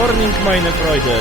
Morning, meine Freude.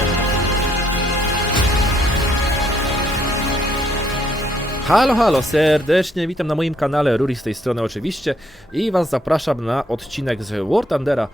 Halo, halo, serdecznie witam na moim kanale, Ruri z tej strony oczywiście i Was zapraszam na odcinek z War Thundera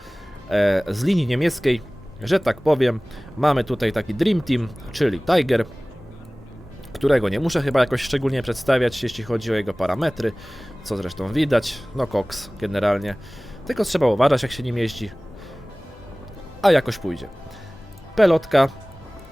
e, z linii niemieckiej, że tak powiem. Mamy tutaj taki Dream Team, czyli Tiger, którego nie muszę chyba jakoś szczególnie przedstawiać, jeśli chodzi o jego parametry, co zresztą widać, no Cox generalnie. Tylko trzeba uważać jak się nim jeździ, a jakoś pójdzie. Pelotka,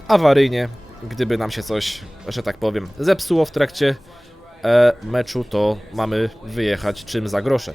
awaryjnie, gdyby nam się coś, że tak powiem, zepsuło w trakcie e, meczu, to mamy wyjechać czym za grosze.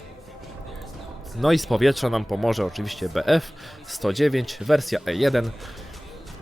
No i z powietrza nam pomoże oczywiście BF 109 wersja E1,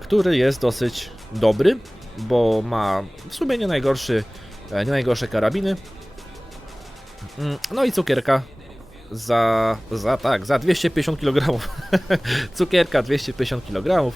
który jest dosyć dobry, bo ma w sumie nie najgorszy, e, nie najgorsze karabiny. Mm, No i cukierka za, za tak, za 250 kg. cukierka 250 kg,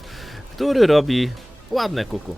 który robi ładne kuku.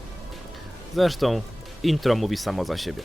Zresztą intro mówi samo za siebie.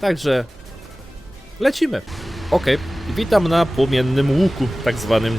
Także lecimy. Ok, witam na płomiennym łuku, tak zwanym.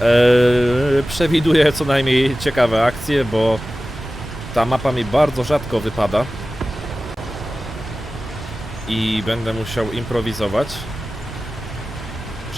Eee, przewiduję co najmniej ciekawe akcje, bo ta mapa mi bardzo rzadko wypada. I będę musiał improwizować.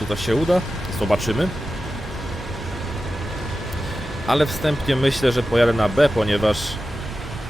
Czy to się uda? Zobaczymy. Ale wstępnie myślę, że pojadę na B, ponieważ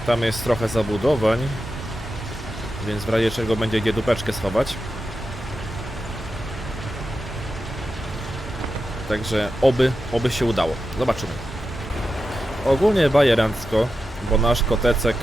tam jest trochę zabudowań. Więc w razie czego będzie gdzie dupeczkę schować. Także oby, oby się udało. Zobaczymy. Ogólnie bajerancko, bo nasz kotecek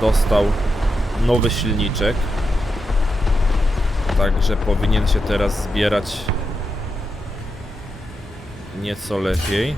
dostał nowy silniczek. Także powinien się teraz zbierać nieco lepiej.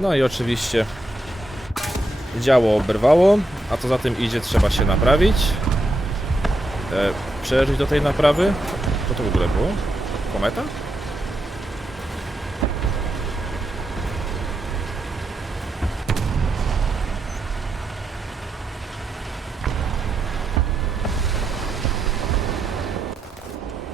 No i oczywiście działo oberwało, a co za tym idzie trzeba się naprawić. E, przeżyć do tej naprawy. Co to w ogóle było? Kometa?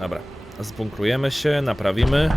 Dobra, zbunkrujemy się, naprawimy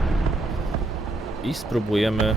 i spróbujemy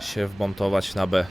się wmontować na B.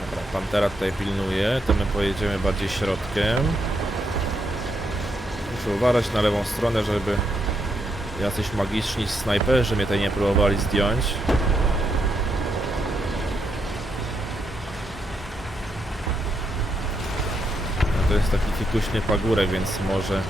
Dobra, Pantera tutaj pilnuje, to my pojedziemy bardziej środkiem. Muszę uważać na lewą stronę, żeby jacyś magiczni snajperzy mnie tutaj nie próbowali zdjąć. No to jest taki fikuśny pagórek, więc może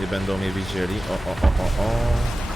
nie będą mnie widzieli. O, o, o, o, o.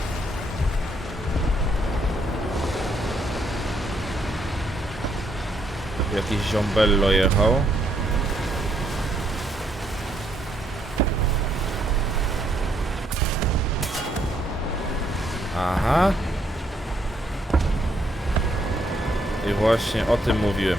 Jakiś ziombello jechał. Aha. I właśnie o tym mówiłem.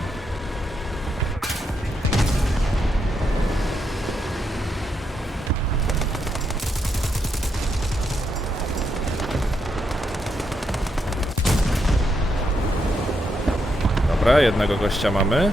Dobra, jednego gościa mamy. Eee,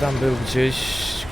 tam był gdzieś,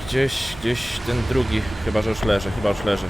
gdzieś, gdzieś ten drugi. Chyba, że już leży, chyba już leży.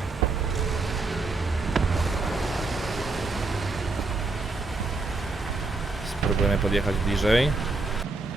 Spróbujemy podjechać bliżej.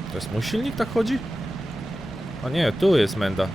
To jest mój silnik, tak chodzi? O nie, tu jest Menda.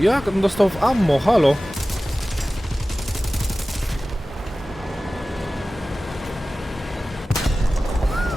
Jak on dostał w ammo, halo?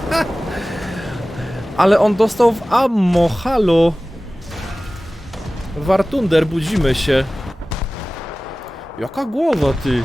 Ale on dostał w ammo, halo! Wartunder, budzimy się. Jaka głowa, ty?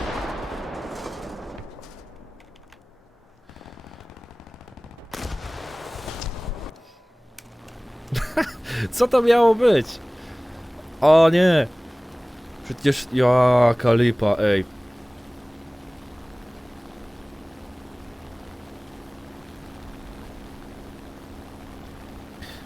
Co to miało być? O nie! Przecież jaka lipa, ej.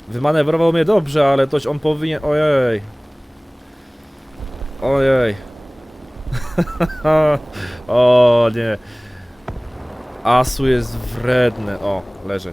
Wymanewrował mnie dobrze, ale toś on powinien... Ojej. Ojej. o nie. Asu jest wredny. O, leży.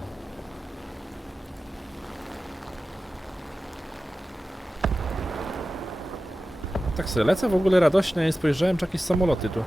Tak sobie lecę w ogóle radośnie, nie spojrzałem, czy jakieś samoloty tu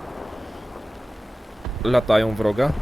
latają wroga.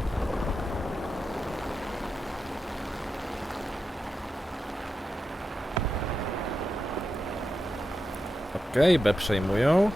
B przejmują.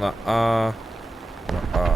Na A. Na A.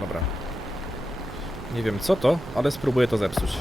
Dobra. Nie wiem co to, ale spróbuję to zepsuć.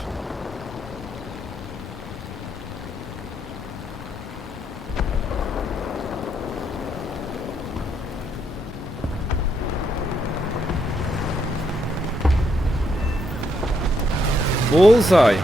Bullseye!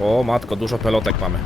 O matko, dużo pelotek mamy.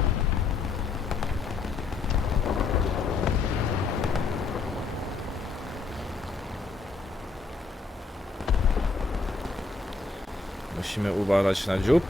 Musimy uważać na dziób.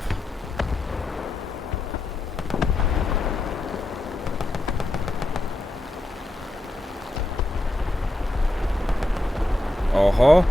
Oho,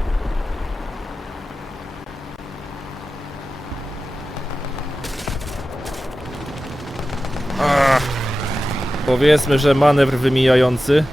powiedzmy, że manewr wymijający.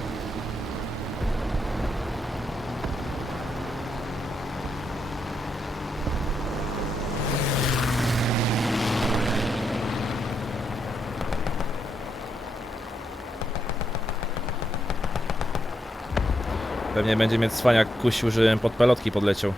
Pewnie będzie mnie cwaniak kusił, żebym pod pelotki podleciał.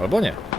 Albo nie.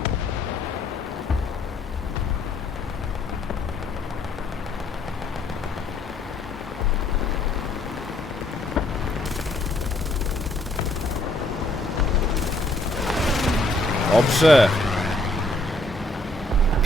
Dobrze.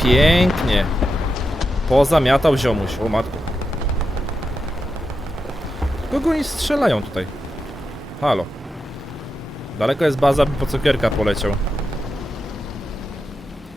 Pięknie. Pozamiatał ziomuś. O matko. Kogo oni strzelają tutaj? Halo. Daleko jest baza, by po cukierka poleciał.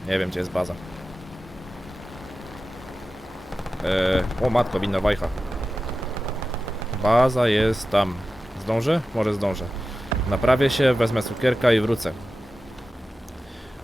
Nie wiem, gdzie jest baza. Eee, o matko, winna wajcha. Baza jest tam. Zdążę? Może zdążę. Naprawię się, wezmę cukierka i wrócę.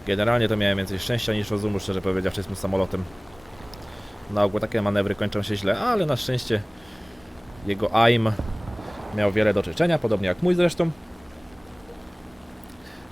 Generalnie to miałem więcej szczęścia niż rozumu, szczerze powiedziawszy, z tym samolotem. Na ogół takie manewry kończą się źle, ale na szczęście jego aim miał wiele do życzenia, podobnie jak mój zresztą.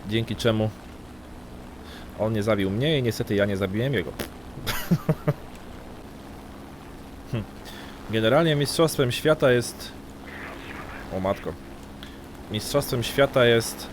Dzięki czemu on nie zabił mnie i niestety ja nie zabiłem jego. Hm. Generalnie mistrzostwem świata jest... O matko. Mistrzostwem świata jest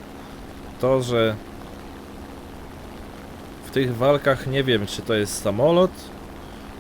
to, że w tych walkach nie wiem, czy to jest samolot,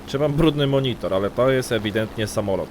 czy mam brudny monitor, ale to jest ewidentnie samolot.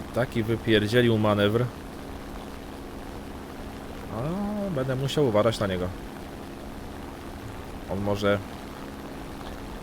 I taki wypierdzielił manewr. A, będę musiał uważać na niego. On może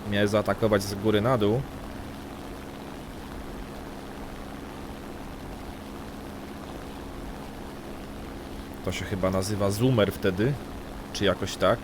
mnie zaatakować z góry na dół. To się chyba nazywa zoomer wtedy, czy jakoś tak.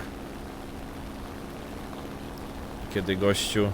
Kiedy gościu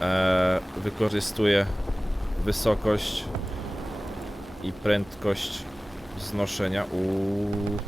e, wykorzystuje wysokość i prędkość znoszenia. Uuu,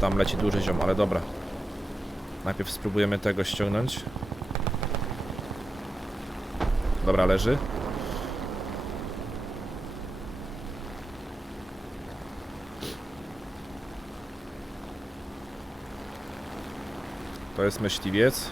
tam leci duży ziom, ale dobra. Najpierw spróbujemy tego ściągnąć. Dobra, leży. To jest myśliwiec.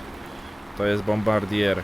To jest bombardier.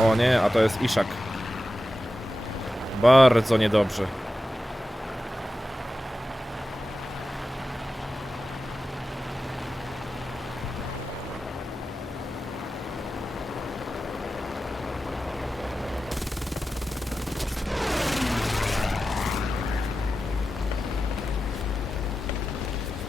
O nie, a to jest Iszak. Bardzo niedobrze.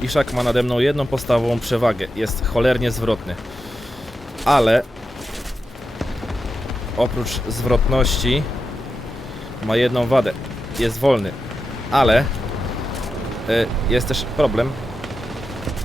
Iszak ma nade mną jedną podstawową przewagę. Jest cholernie zwrotny. ale oprócz zwrotności ma jedną wadę. Jest wolny, ale y, jest też problem.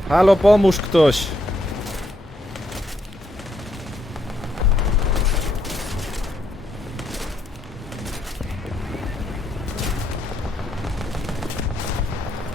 Halo, pomóż ktoś!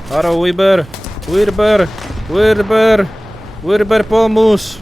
Halo, Wiber! Wirber! Wirber! Wirber, pomóż!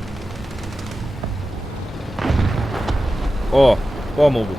O, pomógł.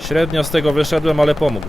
Średnio z tego wyszedłem, ale pomógł.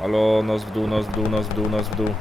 Halo, nos w dół, nos w dół, nos w dół, nos w dół.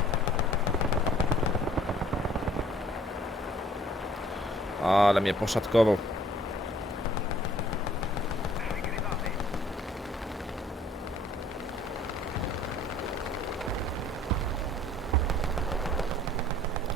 Ale mnie poszatkował.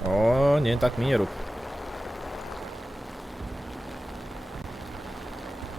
O, nie, tak mi nie rób.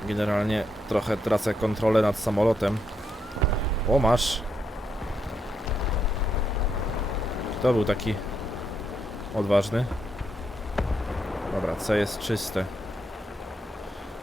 Generalnie trochę tracę kontrolę nad samolotem. O, masz. Kto był taki odważny? Dobra, C jest czyste.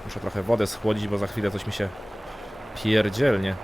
Muszę trochę wodę schłodzić, bo za chwilę coś mi się pierdzielnie.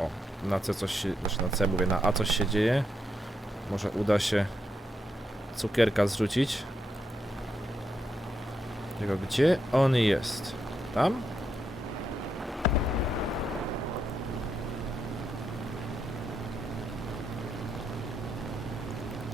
O, na C coś się, znaczy na C mówię, na A coś się dzieje. Może uda się cukierka zrzucić. Tylko gdzie on jest? Tam?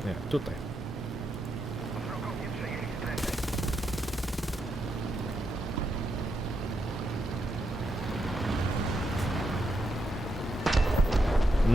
Nie, tutaj.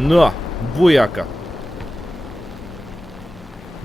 No, bujaka.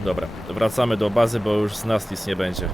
Dobra, wracamy do bazy, bo już z nas nic nie będzie.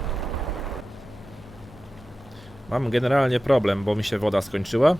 Mam generalnie problem, bo mi się woda skończyła.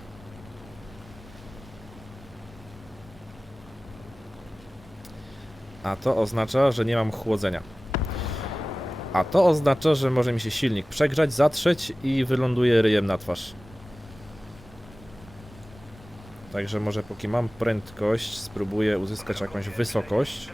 A to oznacza, że nie mam chłodzenia. A to oznacza, że może mi się silnik przegrzać, zatrzeć i wyląduje ryjem na twarz. Także może póki mam prędkość, spróbuję uzyskać jakąś wysokość.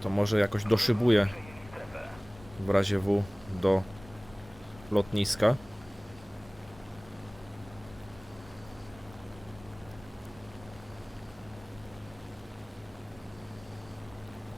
To może jakoś doszybuję w razie W do lotniska.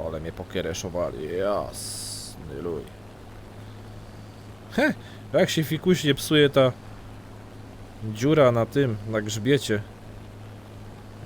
Ale mnie pokiereszowali, jasny luj. He, jak się fikuśnie psuje ta dziura na tym, na grzbiecie.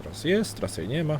Raz jest, raz jej nie ma.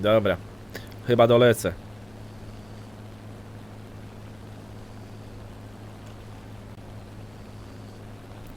Dobra, chyba dolecę.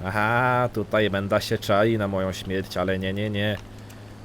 Aha, tutaj będę się czai na moją śmierć, ale nie, nie, nie.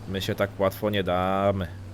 My się tak łatwo nie damy.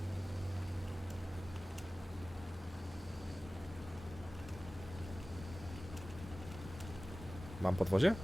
Mam podwozie?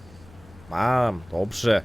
Mam, dobrze.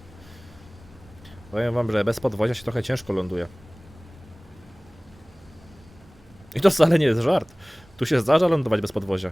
Powiem wam, że bez podwozia się trochę ciężko ląduje. I to wcale nie jest żart. Tu się zdarza lądować bez podwozia.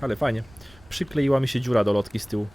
Ale fajnie. Przykleiła mi się dziura do lotki z tyłu.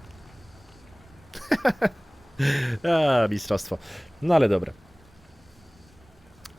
A, mistrzostwo. No ale dobra.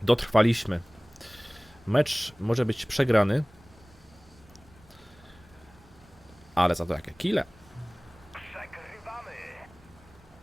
Dotrwaliśmy. Mecz może być przegrany. Ale za to jakie kile.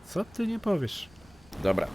Co ty nie powiesz? Dobra.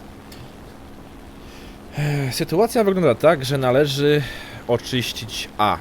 Ech, Sytuacja wygląda tak, że należy oczyścić A,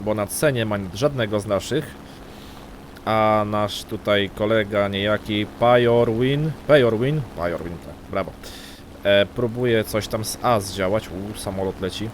bo na C nie ma żadnego z naszych, a nasz tutaj kolega niejaki Pajorwin, Pajorwin, Pajorwin, tak, brawo, e, próbuje coś tam z A zdziałać, u samolot leci,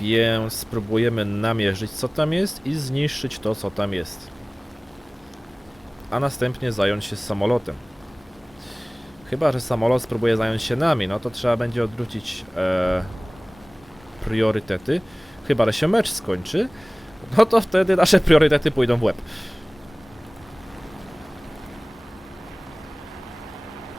więc spróbujemy namierzyć co tam jest i zniszczyć to co tam jest. A następnie zająć się samolotem. Chyba, że samolot spróbuje zająć się nami, no to trzeba będzie odwrócić e, priorytety. Chyba, że się mecz skończy. No to wtedy nasze priorytety pójdą w łeb.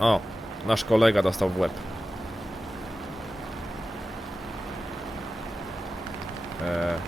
O, nasz kolega dostał w łeb. Eee.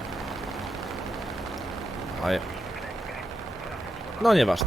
A je... No nieważne.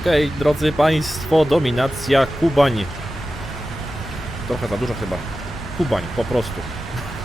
Okej, drodzy Państwo, dominacja Kubań. Trochę za dużo chyba. Kubań, po prostu.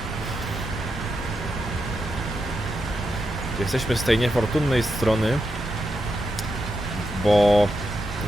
Jesteśmy z tej niefortunnej strony, bo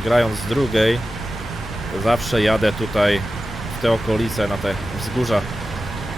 grając z drugiej, zawsze jadę tutaj w te okolice, na te wzgórza.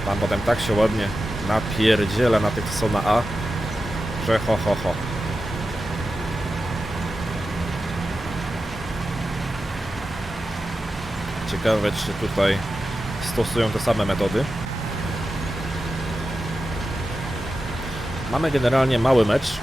Tam potem tak się ładnie napierdziela na tych, co na A, że ho, ho, ho. Ciekawe, czy tutaj stosują te same metody. Mamy generalnie mały mecz.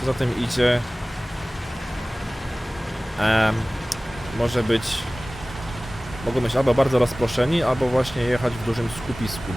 Co za tym idzie? Może być... Mogą być albo bardzo rozproszeni, albo właśnie jechać w dużym skupisku.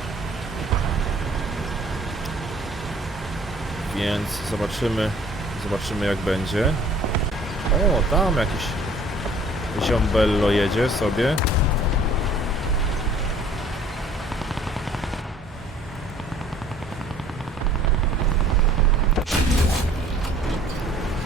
Więc zobaczymy, zobaczymy jak będzie. O, tam jakiś ziombello jedzie sobie.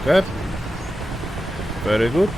Okay. Very good.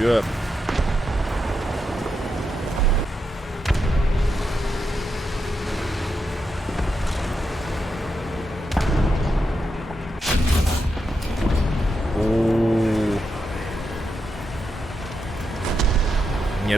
Yep.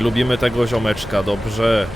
Lubimy tego ziomeczka, dobrze.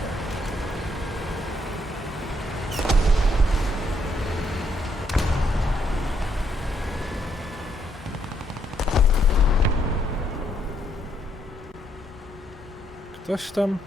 Ktoś tam?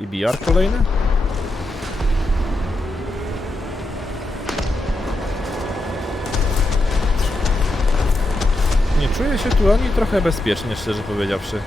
I BR kolejny? Nie czuję się tu ani trochę bezpiecznie, szczerze powiedziawszy.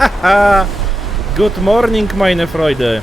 Good morning, meine Freude!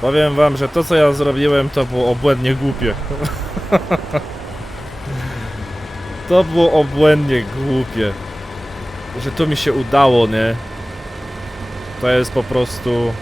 Powiem wam, że to co ja zrobiłem to było obłędnie głupie. to było obłędnie głupie. Że to mi się udało, nie? To jest po prostu...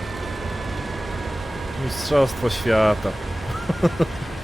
Mistrzostwo świata.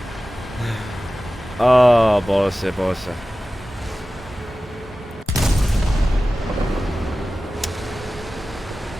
o, Boże, Boże.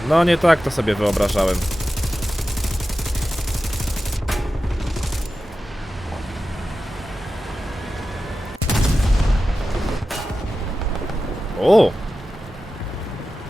No nie tak to sobie wyobrażałem. O!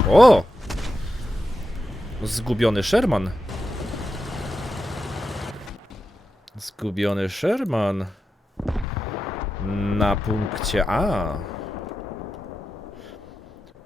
O! Zgubiony Sherman. Zgubiony Sherman. Na punkcie A.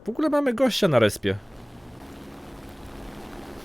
W ogóle mamy gościa na respie.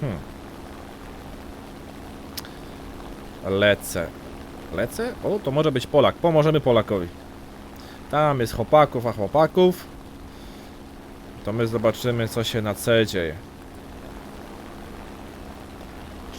Hmm. Lecę. Lecę? O, to może być Polak. Pomożemy Polakowi. Tam jest chłopaków, a chłopaków. To my zobaczymy, co się na C dzieje.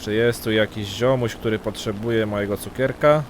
Czy jest tu jakiś ziomuś, który potrzebuje mojego cukierka?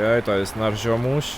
Okej, to jest nasz ziomuś.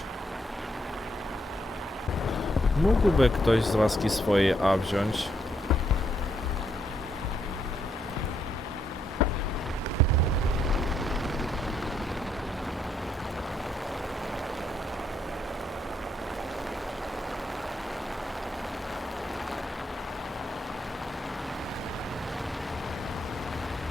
Mógłby ktoś z łaski swojej A wziąć.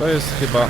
To jest chyba... E,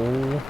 u...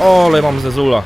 Ole, mam zezula.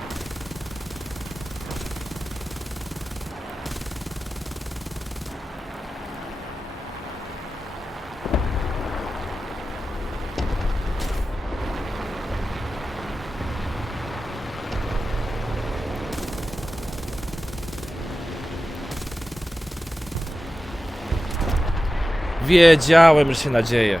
Wiedziałem, że się nadzieje.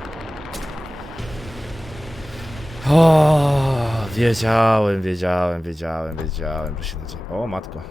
O, wiedziałem, wiedziałem, wiedziałem, wiedziałem, że się nadzieje. O, matko.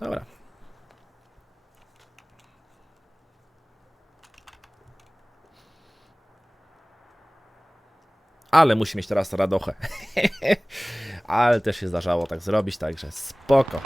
Dobra. Ale musi mieć teraz radochę. Ale też się zdarzało tak zrobić, także spoko.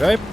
Okej.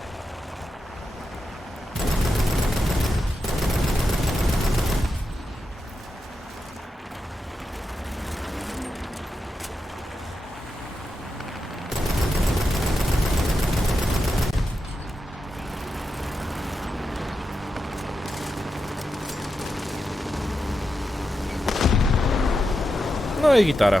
No i gitara.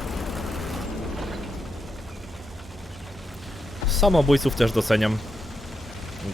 Samobójców też doceniam.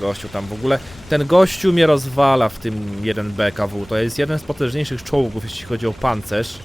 Gościu tam w ogóle. Ten gościu mnie rozwala w tym 1 BKW. To jest jeden z potężniejszych czołgów, jeśli chodzi o pancerz.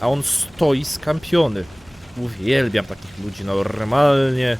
A on stoi skampiony. Uwielbiam takich ludzi. Normalnie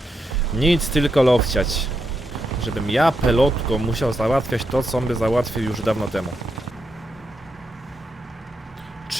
nic tylko lowciać. Żebym ja pelotką musiał załatwiać to, co on by załatwił już dawno temu.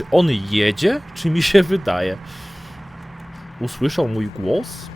Czy on jedzie? Czy mi się wydaje? Usłyszał mój głos?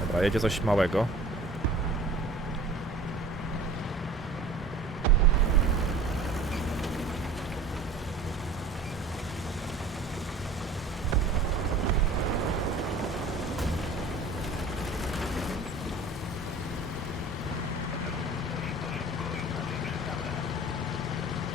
Dobra, jedzie coś małego.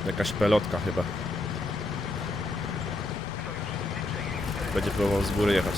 Jakaś pelotka chyba. Będzie próbował z góry jechać.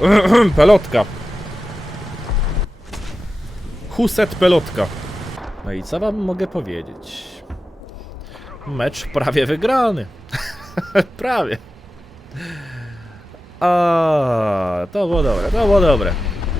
Pelotka. Huset pelotka. No i co wam mogę powiedzieć? Mecz prawie wygrany. prawie. A, to było dobre, to było dobre.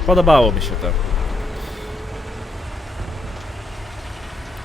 Podobało mi się to.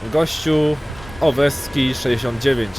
Gościu Oweski 69.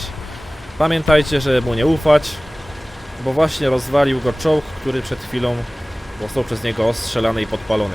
Pamiętajcie, żeby mu nie ufać. bo właśnie rozwalił go czołg, który przed chwilą został przez niego ostrzelany i podpalony.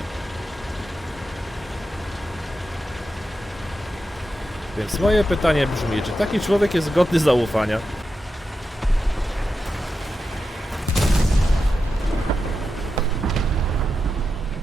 Więc moje pytanie brzmi, czy taki człowiek jest godny zaufania?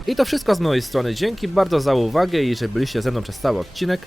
I to wszystko z mojej strony. Dzięki bardzo za uwagę i że byliście ze mną przez cały odcinek.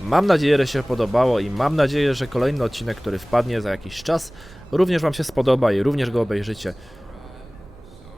Mam nadzieję, że się podobało i mam nadzieję, że kolejny odcinek, który wpadnie za jakiś czas, również Wam się spodoba i również go obejrzycie.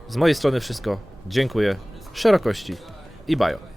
Z mojej strony wszystko. Dziękuję. Szerokości i bajo.